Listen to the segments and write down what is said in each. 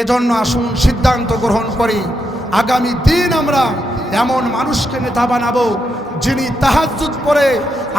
এজন্য আসুন সিদ্ধান্ত গ্রহণ করি। আগামী দিন আমরা এমন মানুষকে নেতা বানাবো, যিনি তাহাজুদ করে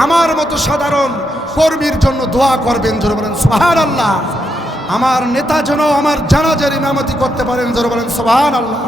আমার মতো সাধারণ কর্মীর জন্য দোয়া করবেন, জোরে বলেন সোহার আল্লাহ আমার নেতা যেন আমার জানাজার ইমামতি করতে পারেন, জোরে বলেন সোহার আল্লাহ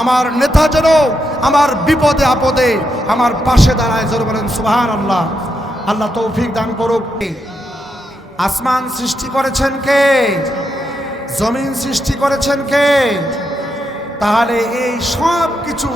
আমার নেতা যেন আমার বিপদে আপদে আমার পাশে দাঁড়ায়, জোরে বলেন সোহার আল্লাহ আল্লাহ তৌফিক দান করুক। আসমান সৃষ্টি করেছেন কে? জমিন সৃষ্টি করেছেন কে? তাহলে এই সব কিছু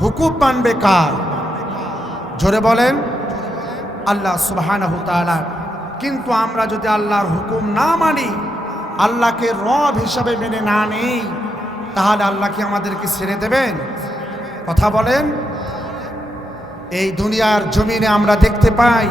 হুকুম মানবে কার? জোরে বলেন, আল্লাহ সুবহানাহু তাআলা। কিন্তু আমরা যদি আল্লাহর হুকুম না মানি, আল্লাহকে রব হিসাবে মেনে না নেই, তাহলে আল্লাহ কি আমাদেরকে ছেড়ে দেবেন? কথা বলেন, এই দুনিয়ার জমিনে আমরা দেখতে পাই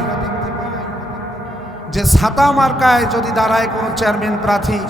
যে ছাতা মার্কায় যদি দাঁড়ায় কোনো চেয়ারম্যান প্রার্থী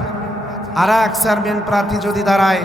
আর এক চেয়ারম্যান প্রার্থী যদি দাঁড়ায়,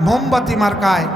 মোমবাতি মার্কায়,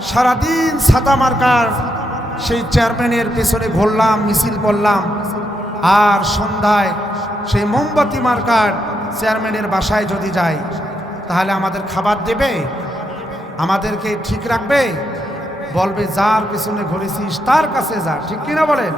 সারাদিন ছাতা মার্কার, সেই চেয়ারম্যানের পেছনে ঘুরলাম, মিছিল করলাম, আর সন্ধ্যায় সেই মোমবাতি মার্কার চেয়ারম্যানের বাসায় যদি যাই, তাহলে আমাদের খাবার দেবে, আমাদেরকে ঠিক রাখবে, বলবে, যার পেছনে ঘুরেছিস, তার কাছে যা। ঠিক কিনা বলেন?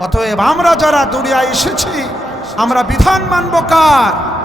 অতএব আমরা যারা দুনিয়ায় এসেছি, আমরা বিধান মানব কার?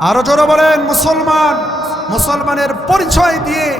আরও জোরে বলেন, মুসলমান, মুসলমানের পরিচয় দিয়ে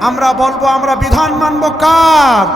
আমরা বলব, আমরা বিধান মানব কার?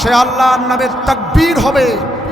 সে আল্লাহর নামে তাকবীর হবে।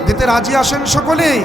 দিতে রাজি আসেন সকলে?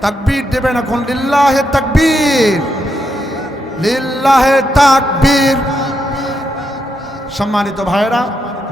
তাকবীর দেবেন এখন। লিল্লাহে তাকবীর। লিল্লাহে তাকবীর। সম্মানিত ভাইয়েরা,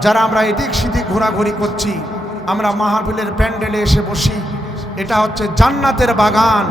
যারা আমরা এদিক সেদিক ঘোরাঘুরি করছি, আমরা মাহফিলের প্যান্ডেলে এসে বসি। এটা হচ্ছে জান্নাতের বাগান।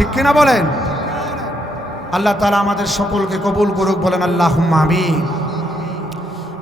ঠিক কিনা বলেন? আল্লাহ তালা আমাদের সকলকে কবুল করুক, বলেন আল্লাহ আমি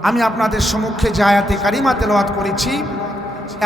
আমি আপনাদের সম্মুখে যে আয়াতে কারিমা তেলাওয়াত করেছি,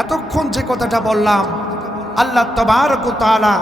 এতক্ষণ যে কথাটা বললাম, আল্লাহ তবারক তালা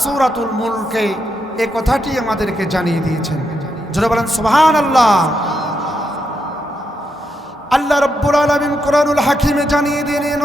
সূরাতুল মুলকে এ কথাটি আমাদেরকে জানিয়ে দিয়েছেন। যারা বলেন সুবহান আল্লাহ আল্লাহ রব্বুল আলামিন কোরআনুল হাকিমে জানিয়ে দিলেন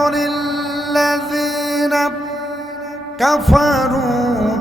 কাফারু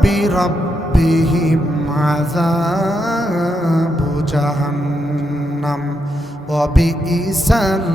বিরাব্বিহিম আযাবু জাহান্নাম ওয়া বিইসাল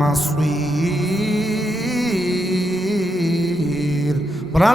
মাসীর। বলেন,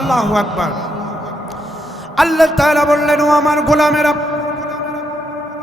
আল্লাহু তাআলা বললেন, ও আমার গোলামেরা,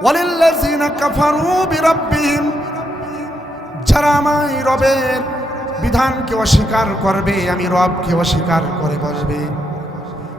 ওয়ালিল্লাযিনা কাফারু বিরাব্বিহিম, যারা আমায় রবের বিধানকে অস্বীকার করবে, আমি রবকে অস্বীকার করে বসবে।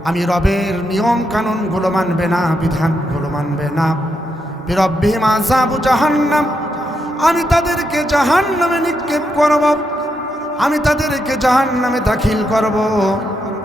আমি রবের নিয়ম কানুনগুলো মানবে না, বিধানগুলো মানবে না। বিরব্বি মাজাবু জাহান্নাম, আমি তাদেরকে জাহান্নামে নিক্ষেপ করব। আমি তাদেরকে জাহান্নামে দাখিল করব।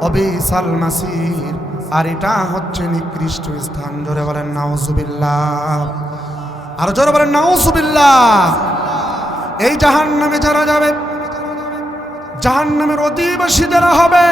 অবিসাল মাসির, আর এটা হচ্ছে নিকৃষ্ট স্থান। জোরে বলেন, নাউজুবিল্লাহ। আর জোরে বলেন, নাউজুবিল্লাহ। এই জাহান নামে যারা যাবে জাহান নামের অধিবাসী যারা হবে।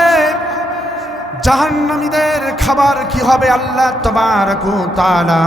জাহান্নামীদের খাবার কি হবে আল্লাহ তবারক তাআলা?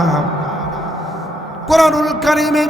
কোরআনুল কারিমে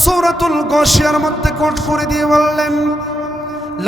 সূরাতুল গাশিয়ার মধ্যে কোট করে দিয়ে বললেন,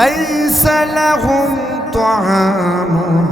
লাইসা লাহুম তুআমুন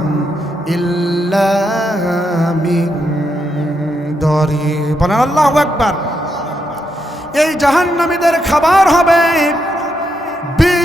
ইল্লা মিন দরি বলেন এই জাহান্নামীদের খাবার হবে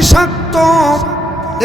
বিষাক্ত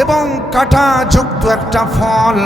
এবং কাটা যুক্ত একটা ফল।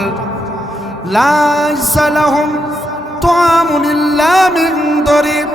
দরিব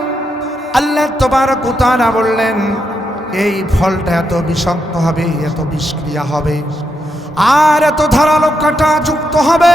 আল্লাহ তবারক তাআলা বললেন, এই ফলটা এত বিষাক্ত হবে, এত বিষক্রিয়া হবে, আর এত ধারালো কাটা যুক্ত হবে,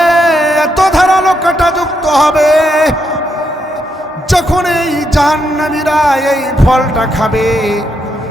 এত ধারালো কাটা যুক্ত হবে। যখন এই জাহান্নামীরা এই ফলটা খাবে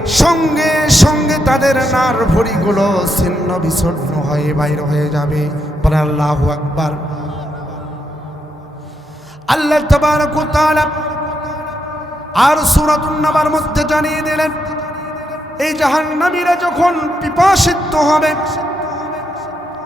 সঙ্গে সঙ্গে তাদের নার ভরিগুলো ছিন্ন বিচ্ছিন্ন হয়ে বাইর হয়ে যাবে। আল্লাহু আকবার। আল্লাহ তাআলা আর সূরাতুন নাবার মধ্যে জানিয়ে দিলেন, এই জাহান্নামীরা যখন পিপাসিত হবে,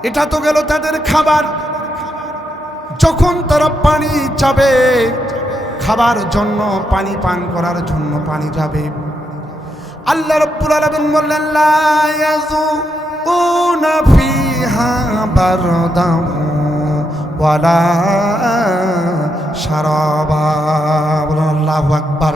এটা তো গেল তাদের খাবার। যখন তারা পানি চাবে, খাবার জন্য পানি পান করার জন্য পানি যাবে। আল্লাহ রব্বুল আলামিন বললেন, লা ইয়াযুকুনা ফিহা বারদাও ওয়ালা সারাবা বলুন, আল্লাহু আকবার।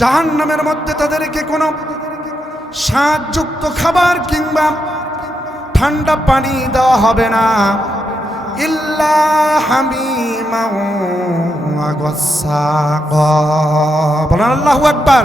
জাহান্নামের মধ্যে তাদেরকে কোনো স্বাদযুক্ত খাবার কিংবা ঠান্ডা পানি দেওয়া হবে না। ইল্লা হামিমা ওয়া বলেন, আল্লাহু আকবার।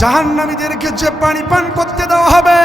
জাহান্নামীদেরকে যে পানি পান করতে দেওয়া হবে,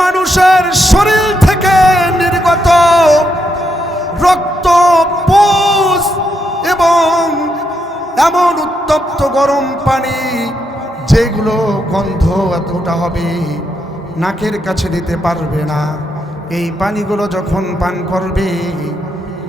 মানুষের শরীর থেকে নির্গত রক্ত, পোষ এবং এমন উত্তপ্ত গরম পানি যেগুলো গন্ধ এতটা হবে, নাকের কাছে দিতে পারবে না। এই পানিগুলো যখন পান করবে,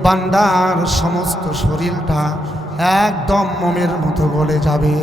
বান্দার সমস্ত শরীরটা একদম মমের মতো গলে যাবে।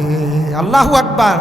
আল্লাহু আকবার।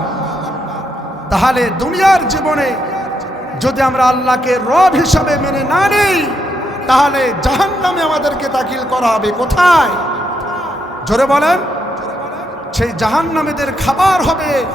তাহলে দুনিয়ার জীবনে যদি আমরা আল্লাহকে রব হিসাবে মেনে না নেই, তাহলে জাহান্নামে আমাদেরকে দাখিল করা হবে কোথায়? জোরে বলেন। সেই জাহান্নামীদের খাবার হবে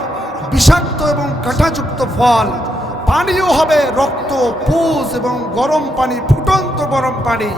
বিষাক্ত এবং কাঁটাযুক্ত ফল, পানিও হবে রক্ত পুষ এবং গরম পানি, ফুটন্ত গরম পানি।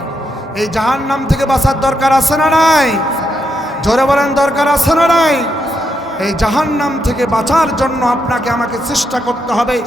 এই জাহান্নাম থেকে বাঁচার দরকার আছে না নাই? জোরে বলেন, দরকার আছে না নাই? এই জাহান্নাম থেকে বাঁচার জন্য আপনাকে আমাকে চেষ্টা করতে হবে।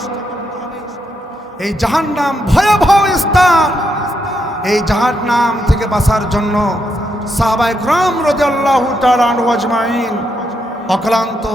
এই জাহান্নাম ভয়াবহ স্থান। এই জাহান্নাম থেকে বাঁচার জন্য গ্রাম অক্লান্ত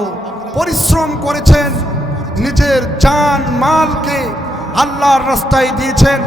পরিশ্রম করেছেন। নিজের জান, মালকে আল্লাহর রাস্তায় দিয়েছেন।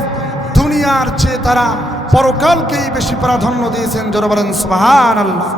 দুনিয়ার চেয়ে তারা পরকালকেই বেশি প্রাধান্য দিয়েছেন। জোরে বলেন সুবহান আল্লাহ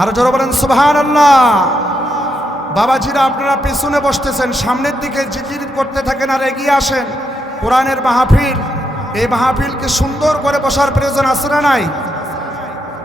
আর জোরে বলেন সুবহান আল্লাহ বাবাজিরা, আপনারা পেছনে বসতেছেন, সামনের দিকে জিকির করতে থাকেন আর এগিয়ে আসেন। কোরআনের মাহফিল, এই মাহফিলকে সুন্দর করে বসার প্রয়োজন আছে না নাই?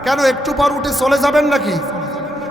কেন, একটু পর উঠে চলে যাবেন নাকি?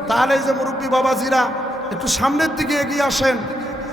তাহলে যে মুরব্বী বাবাজিরা, একটু সামনের দিকে এগিয়ে আসেন।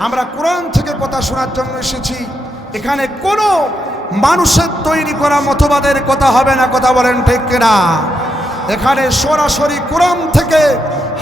আমরা কোরআন থেকে কথা শোনার জন্য এসেছি। এখানে কোনো মানুষের তৈরি করা মতবাদের কথা হবে না, কথা বলেন ঠিক কিনা? এখানে সরাসরি কোরআন থেকে,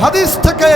হাদিস থেকে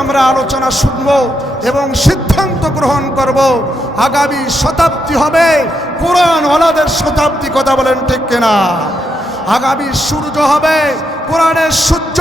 আমরা আলোচনা শুনব এবং সিদ্ধান্ত গ্রহণ করব। আগামী শতাব্দী হবে কোরআন ওলাদের শতাব্দী কথা বলেন ঠিক কিনা? আগামী সূর্য হবে কোরআনের সূর্য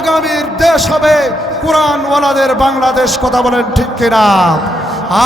আগামীর দেশ হবে কোরআন ওলাদের বাংলাদেশ কথা বলেন ঠিক কিনা?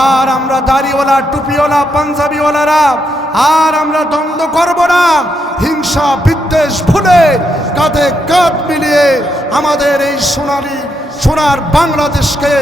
আর আমরা দাড়িওয়ালা, টুপিওয়ালা, পাঞ্জাবিওয়ালারা, আর আমরা দ্বন্দ্ব করব না। হিংসা, বিদ্বেষ, ভুলে কাঁধে কাঁধ মিলিয়ে আমাদের এই সোনালি, সোনার বাংলাদেশকে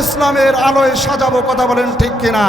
ইসলামের আলোয় সাজাবো কথা বলেন ঠিক কিনা?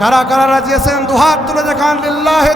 কারা কারা রাজি আছেন? দুহাত তুলে দেখান, লিল্লাহে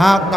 হাত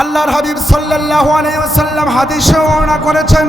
আল্লাহর হাবিব সাল্লাল্লাহু আলাইহি ওয়াসাল্লাম হাদিসে বর্ণনা করেছেন,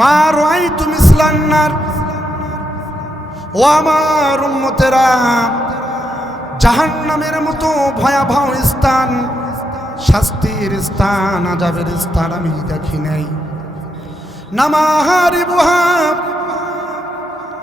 মা রাআইতু মিসলান্নার ও আমার উম্মতেরা জাহান্নামের মতো ভয়াবহ স্থান, শাস্তির স্থান, আজাবের স্থান আমি দেখি নাই। নামাহারি বুহাব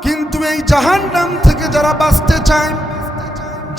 কিন্তু এই জাহান্নাম থেকে যারা বাঁচতে চায়,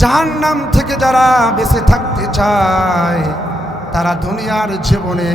জাহান্নাম থেকে যারা বেঁচে থাকতে চায়, তারা দুনিয়ার জীবনে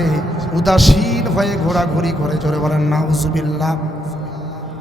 উদাসীন হয়ে ঘোরাঘুরি করে চলে বলেন না হুজুবিল্লাহ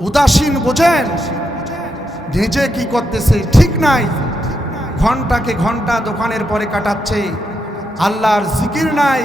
উদাসীন বোঝেন, নিজে কি করতেছে ঠিক নাই ঘন্টাকে ঘণ্টা দোকানের পরে কাটাচ্ছে। আল্লাহর জিকির নাই।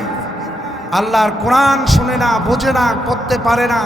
আল্লাহর কোরআন শুনে না, বোঝে না, করতে পারে না।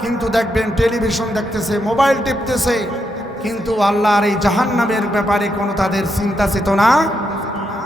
কিন্তু দেখবেন টেলিভিশন দেখতেছে, মোবাইল টিপতেছে। কিন্তু আল্লাহর এই জাহান্নামের ব্যাপারে কোনো তাদের চিন্তা চেতনা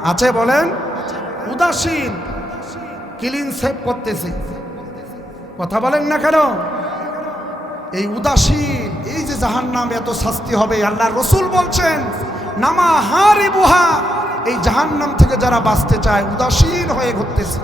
আছে বলেন? উদাসীন। ক্লিন সেভ করতেছে। কথা বলেন না কেন? এই উদাসীন, এই যে জাহান্নাম, এত শাস্তি হবে। আল্লাহ রসুল বলছেন নামা হারি বুহা এই জাহান্নাম থেকে যারা বাঁচতে চায়, উদাসীন হয়ে ঘুরতেছে।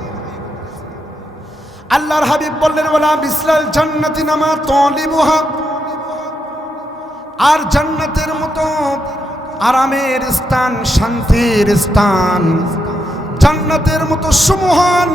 আল্লাহর হাবিব বললেন বলা বিসলাল জান্নাতি নামা তলিবুহা। আর জান্নাতের মতো আরামের স্থান, শান্তির স্থান। জান্নাতের মতো সুমহান,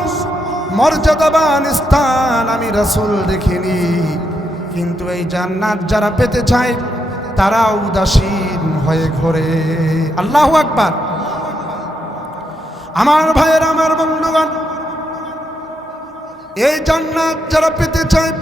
মর্যাদাবান স্থান আমি রাসূল দেখিনি। কিন্তু এই জান্নাত যারা পেতে চায় তারা উদাসীন। হয়ে ঘোরে। আল্লাহু আকবার। আমার ভাইয়ের, আমার বন্ধুগণ, এই জান্নাত যারা পেতে চায়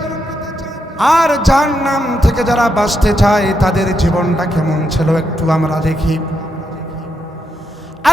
আর জাহান্নাম থেকে যারা বাঁচতে চায়, তাদের জীবনটা কেমন ছিল একটু আমরা দেখি।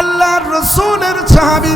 আল্লাহর রসুলের সাহাবী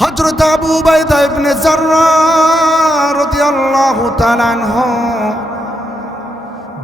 হযরত আবু বাইদা ইবনে জাররাহ রাদিয়াল্লাহু তাআলা আনহু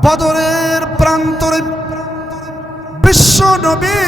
বদরের প্রান্তরে বিশ্ব নবী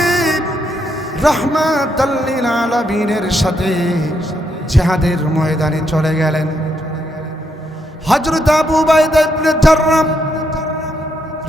রহমাতাল্লিল আলামিনের সাথে জিহাদের ময়দানে চলে গেলেন। হযরত আবু বাইদা ইবনে জাররাহ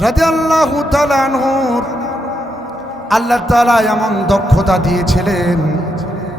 রাদিয়াল্লাহু আনহুর আল্লাহ এমন দক্ষতা দিয়েছিলেন,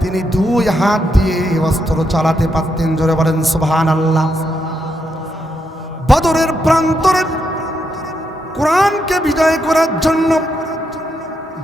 তিনি দুই হাত দিয়ে অস্ত্র চালাতে পারতেন। জোরে বলেন সুবহানাল্লাহ। বদরের প্রান্তরে কোরআনকে বিজয় করার জন্য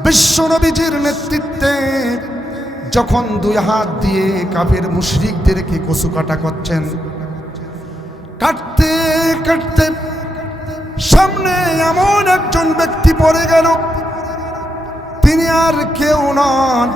বিশ্ব নবীজির নেতৃত্বে যখন দুই হাত দিয়ে কাফের মুশরিকদেরকে কচু কাটা করছেন, কাটতে কাটতে সামনে এমন একজন ব্যক্তি পড়ে গেল। তিনি আর কেউ নন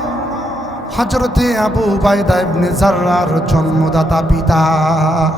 হজরতে আবু বাইদা ইবনে জাররার জন্মদাতা পিতা।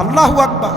আল্লাহু আকবার।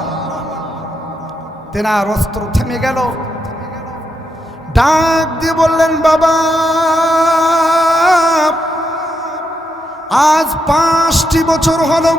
তেনার অস্ত্র থেমে গেল। ডাক দিয়ে বললেন, বাবা, আজ পাঁচটি বছর হলো।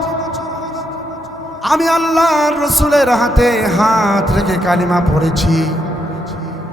আমি আল্লাহর রসুলের হাতে হাত রেখে কালিমা পড়েছি।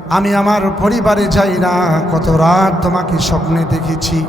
আমি আমার পরিবারে যাই না, কত রাত তোমাকে স্বপ্নে দেখেছি।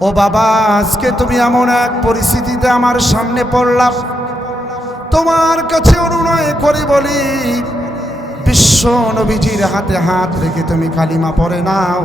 ও বাবা, আজকে তুমি এমন এক পরিস্থিতিতে আমার সামনে পড়লাম। তোমার কাছে অনুনয় করে বলি বিশ্ব নবীজির হাতে হাত রেখে তুমি কালিমা পড়ে নাও।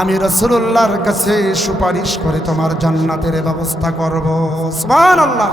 আমি রসুল্লাহর কাছে সুপারিশ করে তোমার জান্নাতের ব্যবস্থা করব। সুবহানাল্লাহ।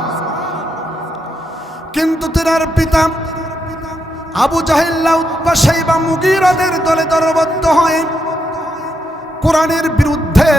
কিন্তু তেনার পিতা আবু জাহিল্লা উৎপাশাই বা মুগিরাদের দলে দলবদ্ধ হয় কোরআনের বিরুদ্ধে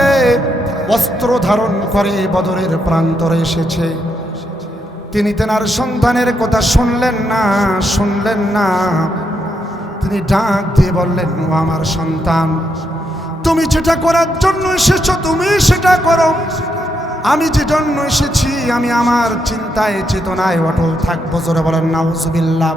অস্ত্র ধারণ করে বদরের প্রান্তরে এসেছে। তিনি তেনার সন্তানের কথা শুনলেন না শুনলেন না। তিনি ডাক দিয়ে বললেন, ও আমার সন্তান, তুমি যেটা করার জন্য এসেছ, তুমি সেটা করো। আমি যে জন্য এসেছি, আমি আমার চিন্তায়, চেতনায় অটল থাকব। জোরে বলেন, নাউজুবিল্লাহ।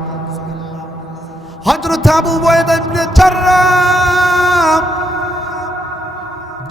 হযরত আবু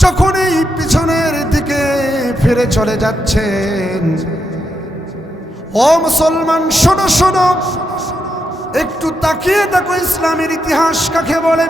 যখন এই পিছনের দিকে ফিরে চলে যাচ্ছেন ও মুসলমান, শোনো শোনো। একটু তাকিয়ে দেখো ইসলামের ইতিহাস কাকে বলে।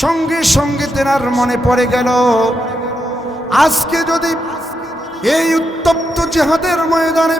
সঙ্গে সঙ্গে তেনার মনে পড়ে গেল, আজকে যদি এই উত্তপ্ত জেহাদের ময়দানে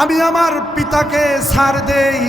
আমি আমার পিতাকে ছাড় দেই,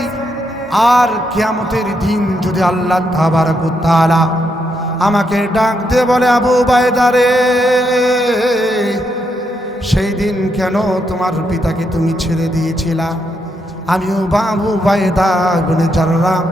আর কিয়ামতের দিন যদি আল্লাহ তাবারকুতালা আমাকে ডাক দিয়ে বলে, আবু বায়দারে সেই দিন কেন তোমার পিতাকে তুমি ছেড়ে দিয়েছিলা? আমিও বাবু বায়দা বলে জানলাম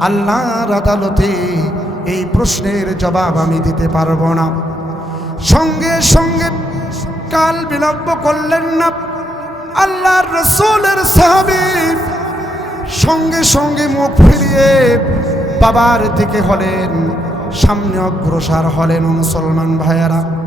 আল্লাহর আদালতে এই প্রশ্নের জবাব আমি দিতে পারব না। সঙ্গে সঙ্গে কাল বিলম্ব করলেন না। আল্লাহর রসুলের সাহাবী সঙ্গে সঙ্গে মুখ ফিরিয়ে বাবার দিকে হলেন, সামনে অগ্রসর হলেন মুসলমান ভাইয়েরা।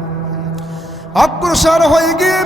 অগ্রসর হয়ে গিয়ে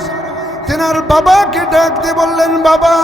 তেনার বাবাকে ডাকতে বললেন, বাবা,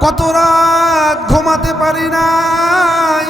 কত রাত ঘুমাতে পারি নাই।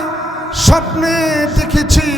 স্বপ্নে দেখেছি।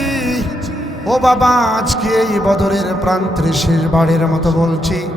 ও বাবা, আজকে এই বদরের প্রান্তে বাড়ির মতো বলছি।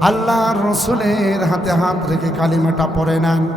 আল্লাহর রসুলের হাতে হাত রেখে কালিমাটা পরে নেন।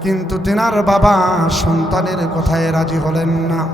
কিন্তু তেনার বাবা সন্তানের কথায় রাজি হলেন না।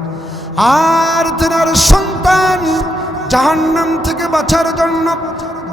আর তেনার সন্তান জাহান্নাম থেকে বাঁচার জন্য,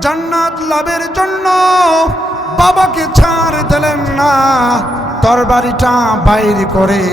জান্নাত লাভের জন্য বাবাকে ছাড় দিলেন না। তরবারিটা বাইর করে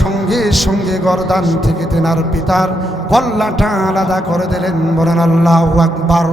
সঙ্গে সঙ্গে গরদান থেকে তেনার পিতার কল্লাটা আলাদা করে দিলেন বলেন আল্লাহ আকবার।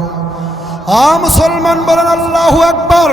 আ মুসলমান বলেন আল্লাহ আকবার।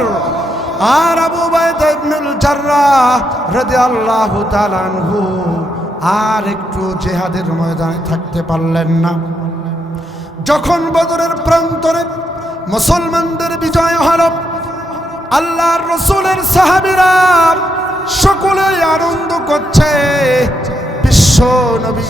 আর আবু বাইদা ইবনুল জাররাহ রাদিয়াল্লাহু তাআলা আনহু আর একটু জেহাদের ময়দানে থাকতে পারলেন না। যখন বদরের প্রান্তরে মুসলমানদের বিজয় হল, আল্লাহর রসুলের সাহাবিরা সকলে আনন্দ করছে। বিশ্ব নবী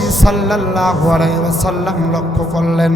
ওয়াসাল্লাম লক্ষ্য করলেন,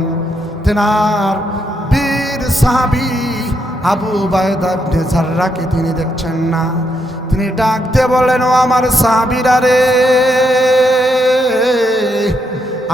তেনার বীর সাহাবী আবু বায়দা ইবনে তিনি দেখছেন না। তিনি ডাকতে দিয়ে বললেন, ও আমার সাহাবীরা রে,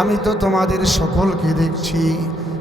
আমি তো তোমাদের সকলকে দেখছি।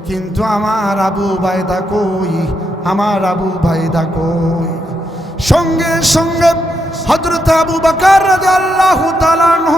কিন্তু আমার আবু বায়দা কই? আমার আবু বায়দা কই? সঙ্গে সঙ্গে হজরত আবু বাকার আল্লাহ তালানহ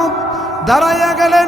দাঁড়াইয়া গেলেন,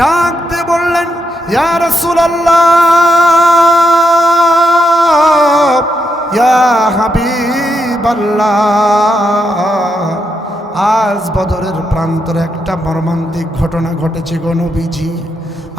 ডাকতে বললেন, ইয়া রাসূলুল্লাহ, ইয়া হাবিবাল্লাহ, আজ বদরের প্রান্তরে একটা মর্মান্তিক ঘটনা ঘটেছে গো নবীজি।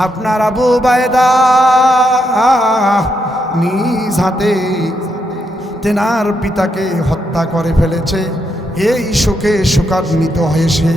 আপনার আবু বায়দা নিজ হাতে তেনার পিতাকে হত্যা করে ফেলেছে। এই শোকে শোকান্বিত হয়েছে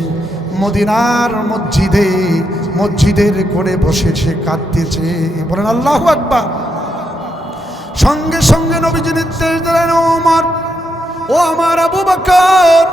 মদিনার মসজিদে, মসজিদের কোণে বসেছে কাঁদতেছে। বলেন, আল্লাহ আকবা সঙ্গে সঙ্গে নবীজি নির্দেশ দিলেন, ও আমার ও আমার আবু বকর,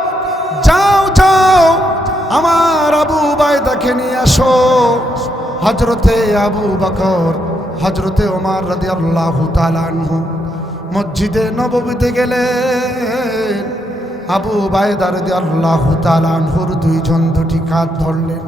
যাও যাও, আমার আবু বায়দাকে নিয়ে আসো। হজরতে আবু বকর হজরতে ওমার রাদি আল্লাহ মসজিদে নবমীতে গেলেন। আবু বায়দা রাদি আল্লাহ তালানহুর দুইজন দুটি কাঁধ ধরলেন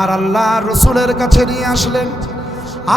আর আল্লাহ রসুলের কাছে নিয়ে আসলেন।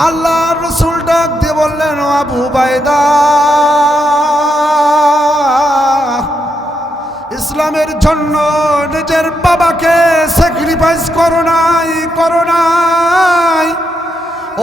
আল্লাহ রসুল ডাক দিয়ে বললেন আবু বায়দা ইসলামের জন্য নিজের বাবাকে স্যাক্রিফাইস করো নাই করো নাই।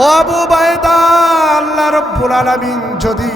ও আবু বায়দা আল্লাহ রব্বুল আলামিন যদি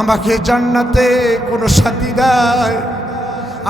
আমাকে জান্নাতে কোনো সাথী দেয়,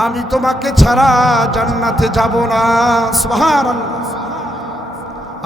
আমি তোমাকে ছাড়া জান্নাতে যাব না। সুবহানাল্লাহ।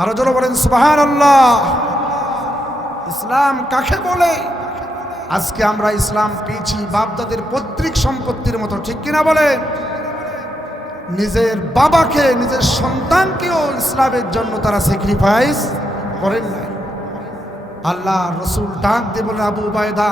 আরও জোরে বলেন সুবাহান আল্লাহ ইসলাম কাকে বলে? আজকে আমরা ইসলাম পেয়েছি বাপদাদের পৈতৃক সম্পত্তির মতো, ঠিক কিনা বলে? নিজের বাবাকে, নিজের সন্তানকেও ইসলামের জন্য তারা স্যাক্রিফাইস করেন নাই। আল্লাহ রসুল ডাক দিয়ে বলে আবু বায়দা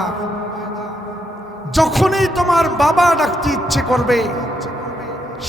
যখনই তোমার বাবা ডাকতে ইচ্ছে করবে,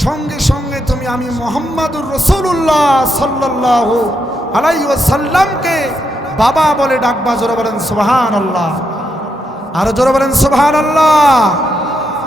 সঙ্গে সঙ্গে তুমি আমি মোহাম্মদুর রসুল্লাহ সাল্লাহ আলাই সাল্লামকে বাবা বলে ডাকবা। জোরে বলেন সোহান আল্লাহ আরও জোরে বলেন সুভান আল্লাহ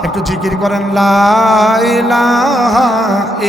একটু জিকির করেন লাহ ইহ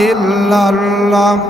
ইল্লাল্লাহ।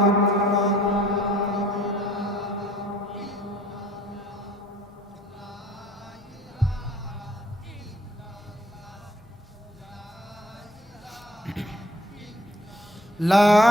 লা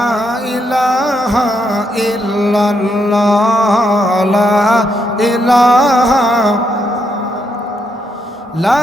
লা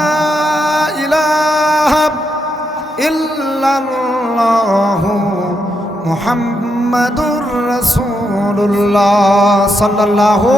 সাল্লাল্লাহু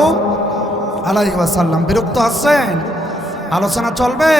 বিরক্ত আছেন? আলোচনা চলবে?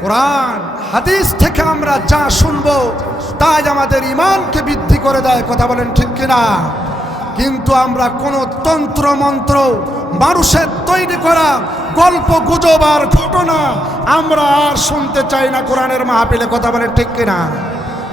কোরআন, হাদিস থেকে আমরা যা শুনব, তাই আমাদের ইমানকে বৃদ্ধি করে দেয়, কথা বলেন ঠিক কিনা? কিন্তু আমরা কোনো তন্ত্র মন্ত্র মানুষের তৈরি করা গল্প গুজব আর ঘটনা আমরা আর শুনতে চাই না কোরআনের মাহফিলে। কথা বলেন ঠিক কিনা?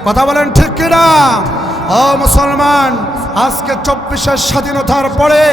কথা বলেন ঠিক কিনা? ও মুসলমান, আজকে চব্বিশের স্বাধীনতার পরে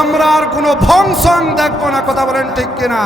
আমরা আর কোনো ভংসন দেখব না। কথা বলেন ঠিক কিনা?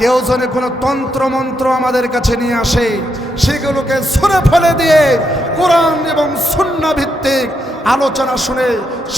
কেউ যেন কোনো তন্ত্র মন্ত্র আমাদের কাছে নিয়ে আসে, সেগুলোকে সরে ফেলে দিয়ে কোরআন এবং সুন্না ভিত্তিক আলোচনা শুনে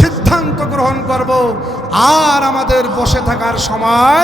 সিদ্ধান্ত গ্রহণ করব। আর আমাদের বসে থাকার সময়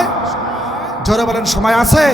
ধরে বলেন, সময় আছে?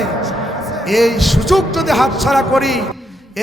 এই সুযোগ যদি হাতছাড়া করি,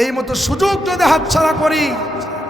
এই মতো সুযোগ যদি হাতছাড়া করি,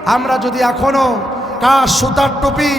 আমরা যদি এখনও কা সুতার টুপি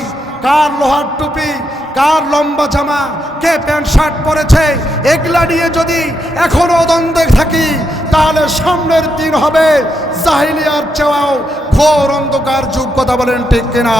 কার লোহার টুপি, কার লম্বা জামা, কে প্যান্ট, শার্ট পরেছে, এগুলা নিয়ে যদি এখনও দ্বন্দ্বে থাকি, তাহলে সামনের দিন হবে জাহিলিয়ার চেওয়াও ঘোর অন্ধকার যুগ, কথা বলেন ঠিক কিনা?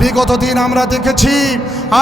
বিগত দিন আমরা দেখেছি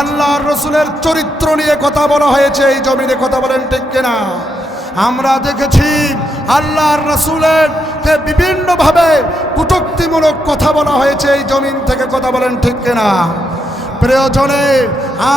আল্লাহর রসুলের চরিত্র নিয়ে কথা বলা হয়েছে, এই জমিনে কথা বলেন ঠিক কিনা? আমরা দেখেছি আল্লাহর রসুলের কে বিভিন্নভাবে কুটুক্তিমূলক কথা বলা হয়েছে। এই জমিন থেকে কথা বলেন ঠিক কিনা? প্রয়োজনে,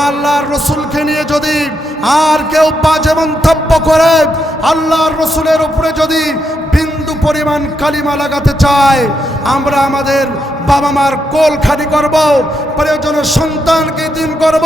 আল্লাহর রসুলকে নিয়ে যদি আর কেউ বাজে মন্তব্য করে, আল্লাহর রসুলের উপরে যদি পরিমাণ কালিমা লাগাতে চায় আমরা আমাদের বাবা মার কোল খালি করব প্রয়োজনে সন্তানকে দিন করব,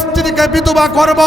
স্ত্রীকে বিধবা করব।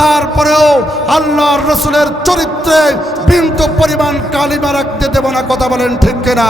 তারপরেও আল্লাহর রসুলের চরিত্রে বিন্দু পরিমাণ কালিমা রাখতে দেব না, কথা বলেন ঠিক কিনা?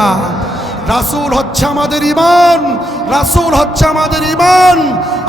রাসূল হচ্ছে আমাদের ইমান রাসূল হচ্ছে আমাদের ইমান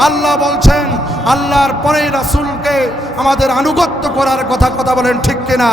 আল্লাহ বলছেন, আল্লাহর পরেই রাসূলকে আমাদের আনুগত্য করার কথা কথা বলেন ঠিক কিনা?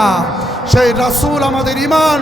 সেই রাসূল আমাদের ইমান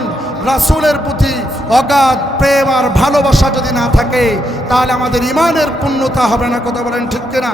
রাসূলের প্রতি অগাধ প্রেম আর ভালোবাসা যদি না থাকে, তাহলে আমাদের ইমানের পূর্ণতা হবে না। কথা বলেন ঠিক কিনা?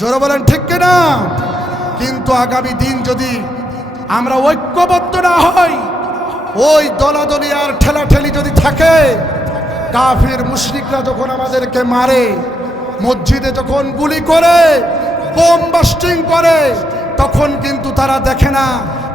জোরে বলেন ঠিক কিনা? কিন্তু আগামী দিন যদি আমরা ঐক্যবদ্ধ না হই, ওই দলাদলি আর ঠেলাঠেলি যদি থাকে, কাফির, মুশরিকরা যখন আমাদেরকে মারে, মসজিদে যখন গুলি করে, বোম বাস্টিং করে, তখন কিন্তু তারা দেখে না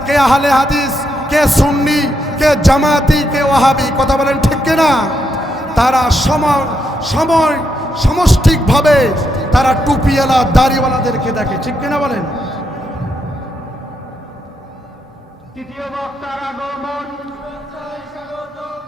কে আহলে হাদিস, কে সুন্নি কে জামাতি কে ওয়াহাবি কথা বলেন ঠিক কিনা? তারা সময় সময় সমষ্টিকভাবে তারা টুপিওয়ালা দাড়িওয়ালাদেরকে দেখে ঠিক কিনা বলেন? তৃতীয় বক্তার আগমন।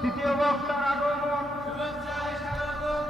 তৃতীয় বক্তার আগমন।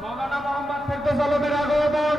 মৌলানা মোহাম্মদ ফেরদৌস আলমের আগমন।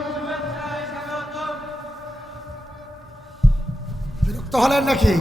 বিরক্ত হলেন নাকি?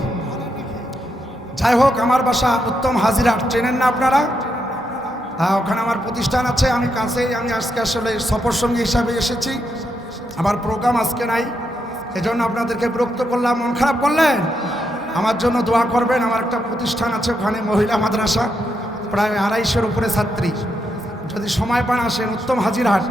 যাই হোক, আমার বাসা উত্তম হাজিরাট চেনেন না আপনারা? হ্যাঁ ওখানে আমার প্রতিষ্ঠান আছে। আমি কাছেই, আমি আজকে আসলে সফর সঙ্গী হিসাবে এসেছি। আমার প্রোগ্রাম আজকে নাই। এজন্য আপনাদেরকে বিরক্ত করলাম। মন খারাপ করলেন? আমার জন্য দোয়া করবেন। আমার একটা প্রতিষ্ঠান আছে ওখানে, মহিলা মাদ্রাসা। প্রায় আড়াইশোর উপরে ছাত্রী। যদি সময় পান, আসেন উত্তম হাজিরহাট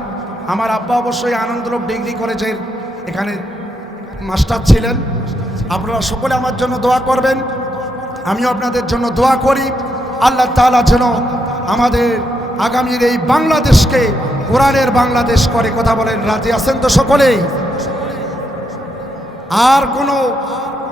আমার আব্বা অবশ্যই আনন্দলোক ডিগ্রি কলেজের এখানে মাস্টার ছিলেন। আপনারা সকলে আমার জন্য দোয়া করবেন। আমিও আপনাদের জন্য দোয়া করি। আল্লাহ তাআলা যেন আমাদের আগামীর এই বাংলাদেশকে কোরআনের বাংলাদেশ করে কথা বলেন। রাজি আছেন তো সকলেই? আর কোনো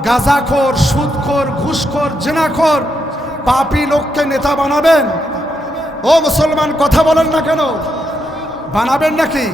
গাঁজাখোর, সুদখোর, ঘুষখোর, জেনাখোর পাপি লোককে নেতা বানাবেন? ও মুসলমান, কথা বলেন না কেন? বানাবেন নাকি?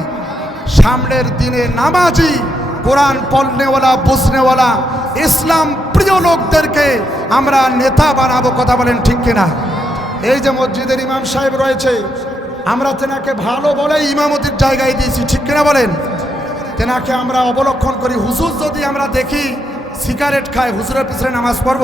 সামনের দিনে নামাজি, কোরআন পড়নেওয়ালা, বুঝনেওয়ালা, ইসলাম প্রিয় লোকদেরকে আমরা নেতা বানাবো, কথা বলেন ঠিক কিনা? এই যে মসজিদের ইমাম সাহেব রয়েছে, আমরা তেনাকে ভালো বলে ইমামতির জায়গায় দিয়েছি, ঠিক কিনা বলেন? তেনাকে আমরা অবলক্ষণ করি। হুজুর যদি আমরা দেখি, সিগারেট খায়, হুজুরের পিছনে নামাজ পড়ব?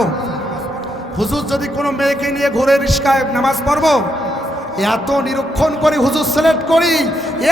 হুজুর যদি কোনো মেয়েকে নিয়ে ঘুরে রিস্কায় নামাজ পড়ব? এত নিরীক্ষণ করি হুজুর সিলেক্ট করি,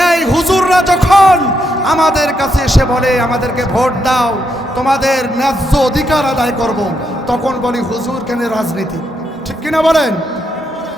এই হুজুররা যখন আমাদের কাছে এসে বলে, আমাদেরকে ভোট দাও, তোমাদের ন্যায্য অধিকার আদায় করব। তখন বলি, হুজুর কেন রাজনীতি ঠিক কিনা বলেন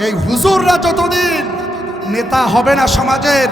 এই হুজুররা যতদিন নেতা হবে না সমাজের,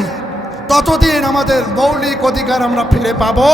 ততদিন আমাদের মৌলিক অধিকার আমরা ফিরে পাবো